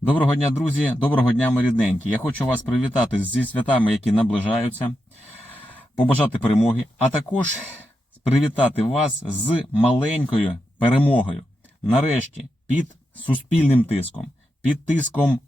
Доброго дня, друзі! Доброго дня, мої рідненькі! Я хочу вас привітати зі святами, які наближаються, побажати перемоги, а також привітати вас з маленькою перемогою. Нарешті, під суспільним тиском, під тиском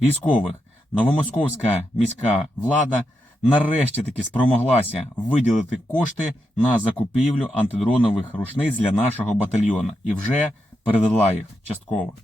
військових, новомосковська міська влада нарешті таки спромоглася виділити кошти на закупівлю антидронових рушниць для нашого батальйону і вже передала їх частково.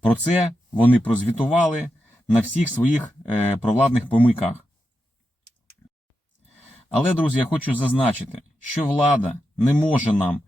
Про це вони прозвітували на всіх своїх е, провладних помилках. Але, друзі, я хочу зазначити, що влада не може нам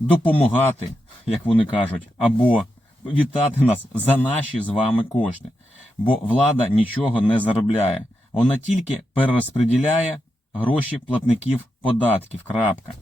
допомагати, як вони кажуть, або вітати нас за наші з вами кошти. Бо влада нічого не заробляє. Вона тільки перерозподіляє гроші платників податків. Крапка.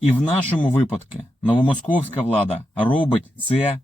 І в нашому випадку новомосковська влада робить це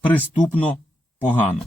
приступно погано.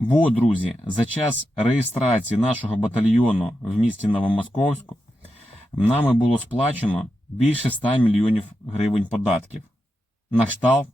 Бо, друзі, за час реєстрації нашого батальйону в місті Новомосковську нами було сплачено більше 100 мільйонів гривень податків. На кшталт,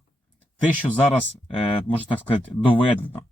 те, що зараз, е, можна так сказати, доведено.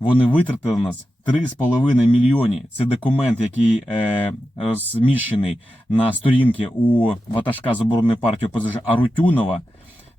Вони витратили на нас 3,5 мільйони. Це документ, який е, розміщений на сторінці у ватажка забороненої партії ОПЗЖ Арутюнова.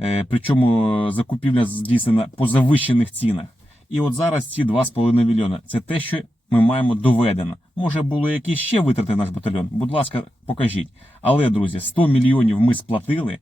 Е, причому закупівля здійснена по завищених цінах. І от зараз ці 2,5 мільйони. Це те, що ми маємо доведено. Може, було якісь ще витрати наш батальйон? Будь ласка, покажіть. Але, друзі, 100 мільйонів ми сплатили,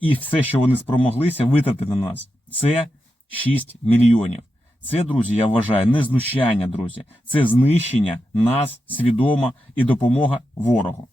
і все, що вони спромоглися витратити на нас, це 6 мільйонів. Це, друзі, я вважаю, не знущання, друзі. Це знищення нас свідомо і допомога ворогу.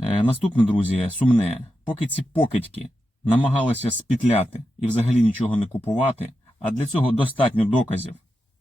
Е, наступне, друзі, сумне. Поки ці покидьки намагалися спітляти і взагалі нічого не купувати, а для цього достатньо доказів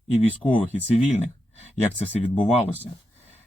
і військових, і цивільних, як це все відбувалося.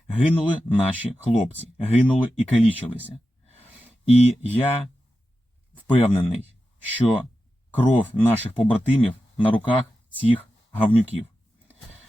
Гинули наші хлопці, гинули і калічилися. І я впевнений, що кров наших побратимів на руках цих гавнюків.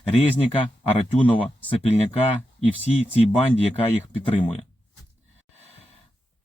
Резніка, Аратюнова, Сапільняка і всій цій банді, яка їх підтримує.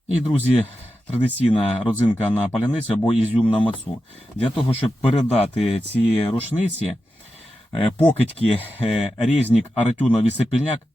І, друзі, традиційна родзинка на паляницю або ізюм на мацу. Для того, щоб передати ці рушниці, е, покидьки е, Резнік, Аратюнов і Сапільняк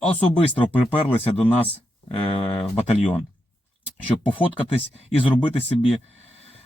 особисто приперлися до нас е, в батальйон, щоб пофоткатись і зробити собі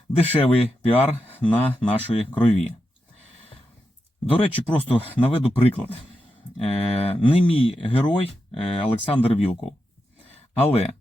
дешевий піар на нашої крові. До речі, просто наведу приклад. Не мій герой Олександр Вілков, але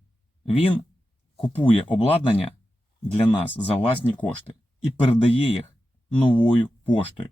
він купує обладнання для нас за власні кошти і передає їх новою поштою.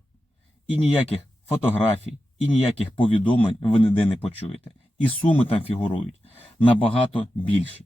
І ніяких фотографій, і ніяких повідомлень ви ніде не почуєте. І суми там фігурують набагато більші.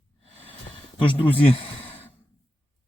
Тож, друзі,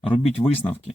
робіть висновки.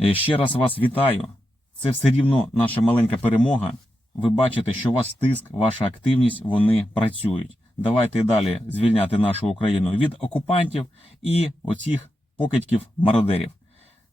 Е, Ще раз вас вітаю. Це все рівно наша маленька перемога. Ви бачите, що у вас тиск, ваша активність, вони працюють. Давайте і далі звільняти нашу Україну від окупантів і оцих покидьків мародерів.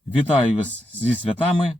Вітаю вас зі святами.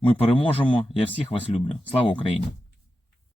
Ми переможемо. Я всіх вас люблю. Слава Україні!